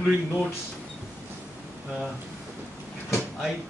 concluding notes, uh, I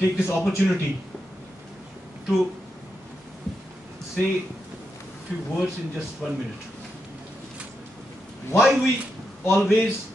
take this opportunity to say a few words in just one minute. Why we always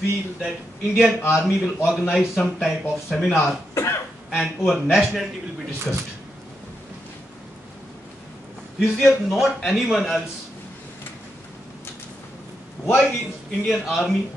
feel that Indian Army will organize some type of seminar and our nationality will be discussed. Is there not anyone else? Why is Indian Army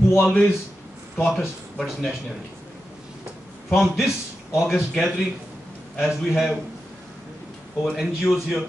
who always taught us what is nationality? From this August gathering, as we have our NGOs here,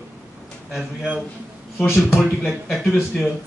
as we have social political activists here,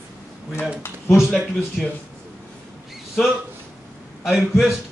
we have social activists here. Sir, I request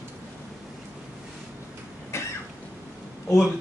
our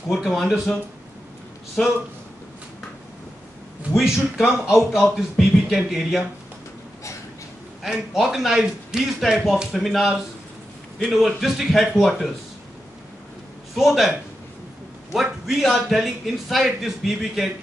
corps commander, sir, sir, we should come out of this BB tent area and organize these type of seminars in our district headquarters so that what we are telling inside this BB tent,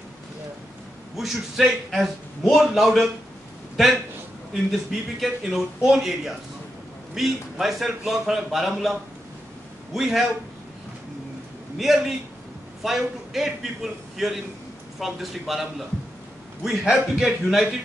we should say as more louder than in this BB tent in our own areas. Me, myself, belong from Baramulla. We have nearly five to eight people here in from district Baramulla We have to get united.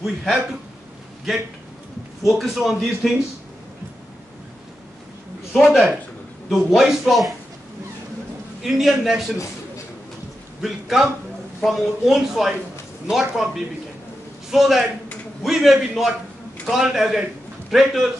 We have to get focused on these things so that the voice of Indian nations will come from our own soil, not from BBK. So that we may be not called as a traitors,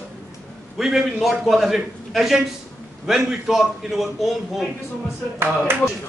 we may be not called as a agents when we talk in our own home.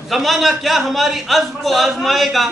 जमाना क्या हमारी अज़्म को आजमाएगा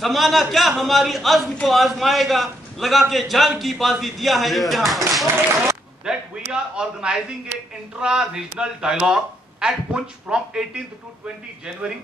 जमाना क्या हमारी अज्म को आजमाएगा? लगा के जान की बाजी दिया है that we are organizing a intra regional dialogue at Poonch from eighteen to twenty January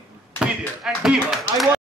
and